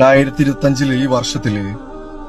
രണ്ടായിരത്തി ഇരുപത്തഞ്ചിൽ ഈ വർഷത്തിൽ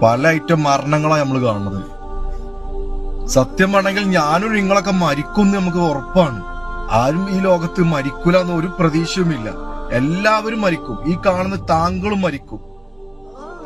പല ഐറ്റം മരണങ്ങളാണ് നമ്മൾ കാണുന്നത്. സത്യം പറഞ്ഞെങ്കിൽ ഞാനും നിങ്ങളൊക്കെ മരിക്കും എന്ന് നമുക്ക് ഉറപ്പാണ്. ആരും ഈ ലോകത്ത് മരിക്കൂല എന്ന ഒരു പ്രതീക്ഷയുമില്ല. എല്ലാവരും മരിക്കും. ഈ കാണുന്ന താങ്കളും മരിക്കും.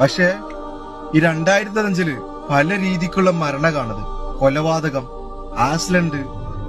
പക്ഷേ ഈ രണ്ടായിരത്തി അഞ്ചിൽ പല രീതിക്കുള്ള മരണ കാണുന്നത്. കൊലപാതകം ആക്സിഡന്റ്.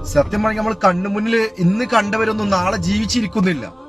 സത്യം പറഞ്ഞാൽ നമ്മൾ കണ്ണുമുന്നിൽ ഇന്ന് കണ്ടവരൊന്നും നാളെ ജീവിച്ചിരിക്കുന്നില്ല.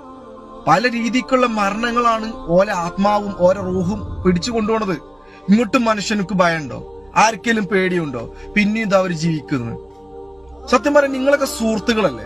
പല രീതിക്കുള്ള മരണങ്ങളാണ് ഓരോ ആത്മാവും ഓരോ റൂഹും പിടിച്ചു കൊണ്ടുപോണത്. ഇങ്ങോട്ടും മനുഷ്യനക്ക് ഭയമുണ്ടോ? ആർക്കെങ്കിലും പേടിയുണ്ടോ? പിന്നെയും അവർ ജീവിക്കുന്നത് സത്യം പറയാൻ നിങ്ങളൊക്കെ സുഹൃത്തുക്കളല്ലേ?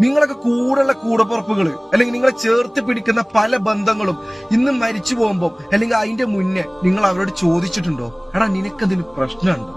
നിങ്ങളൊക്കെ കൂടെയുള്ള കൂടപ്പുറപ്പുകൾ അല്ലെങ്കിൽ നിങ്ങളെ ചേർത്ത് പിടിക്കുന്ന പല ബന്ധങ്ങളും ഇന്ന് മരിച്ചു പോകുമ്പോൾ അല്ലെങ്കിൽ അതിന്റെ മുന്നേ നിങ്ങൾ അവരോട് ചോദിച്ചിട്ടുണ്ടോ? എടാ നിനക്ക് എന്തെങ്കിലും പ്രശ്നമുണ്ടോ?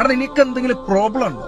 എടാ നിനക്ക് എന്തെങ്കിലും പ്രോബ്ലം ഉണ്ടോ?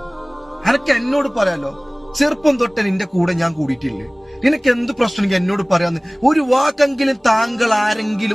അനക്ക് എന്നോട് പറയാലോ ചെറുപ്പം തൊട്ട് നിന്റെ കൂടെ ഞാൻ കൂടിയിട്ടില്ലേ? നിനക്ക് എന്ത് പ്രശ്നം എന്നോട് പറയാന്ന്. ഒരു വാക്കെങ്കിലും താങ്കൾ ആരെങ്കിലും